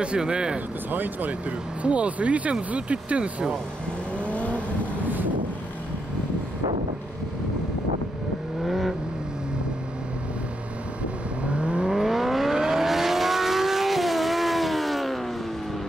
出そうですよね。だって31まで行ってる。そうなんですよ。いい線ずっと行ってるんですよ。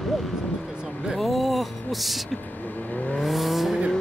お30.30ああ惜しい伸びてる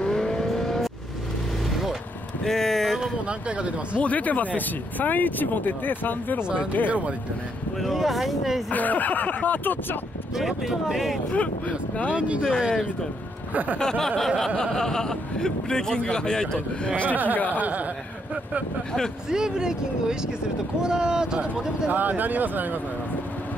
すごいえこれはもう何回か出てます。ー、もう出てますし31も出て30も出て。30まで行ってね。2が入んないですよ。あとちょっちょっとなんでみたいな。ブレーキングが速いと。指摘が。あと強いブレーキングを意識するとコーナーちょっとボテボテにあなってあなりますなりますなります。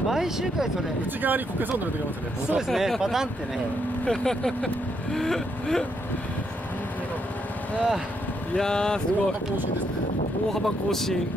毎周回それ。内側にこけそうになる時ありますね。そうですねパタンってね。あいやーすごい。大幅更新。ですね大幅更新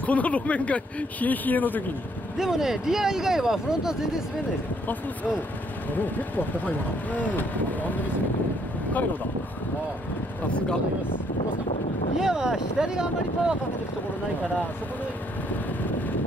この路面が冷え冷えの時に。ーでもねリア以外はフロントは全然滑らないですよ。あそうですか。うあでも結構あったかいなあん。なにする回路だ。あさすが。リアは左があんまりパワーかけていくところないからそこの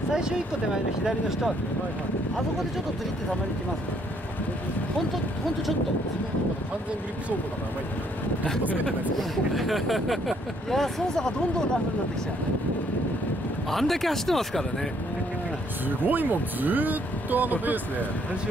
最終1個手前の左の下はあそこでちょっと釣りってたまにきますほんとほんとちょっとい完全グリップ走行だからやばい滑ってないや操作がどんどんラフになってきちゃう。あんだけ走ってますからね。すごいもんずーっとあのペースで。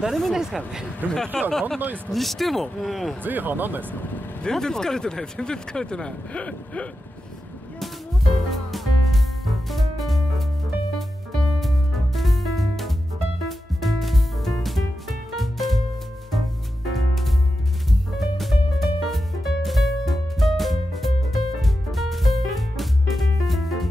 誰もいないですからね。でも息はなんないですか？にしても。うん。ゼーハーなんないですか？全然疲れてない。全然疲れてない